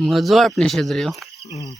Mga dwarf ni siya dre oh. Mm.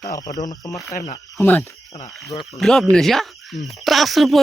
Tao pa doon nakamatay na. Aman, Kana, dwarf na. dwarf na siya. Mm. Taas na.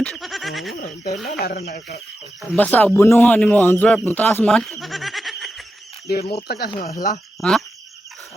Basta bunuhan nimo ang dwarf mo taas man. Di, murtagas nga sila. Ha?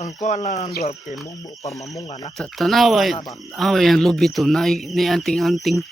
Ang kuha na ng dwarf kay mugbo para mamunga na. Ta- Tanaway, away ang lubi to na ni anting-anting.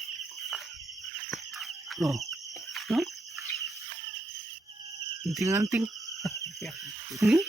Oh. No? Anting-anting. Ini hmm?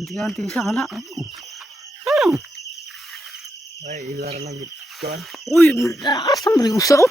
anting-anting hmm? sana. Aduh. Ay, ilar lagi, gituan. Uy, asam rin usaw.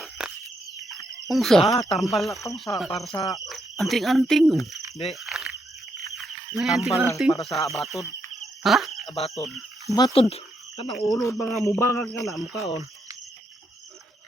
Ang usaw. Ah, tambal na tong sa para sa anting-anting. Hindi. Tambal anting -anting. para sa batod. Ha? Sa batod. Batod. Kanang ulo mga mubangag ka na mukha on.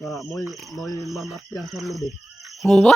Nah, mga moy moy mamapyan sa lubi. Ho ba?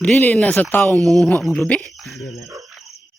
Dili na sa tao munguha og lubi? Dili,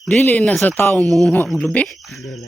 Dili na sa tao munguha og lubi? dili.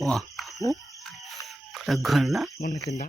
Wah. Oh. Daghan na. Muna kinda.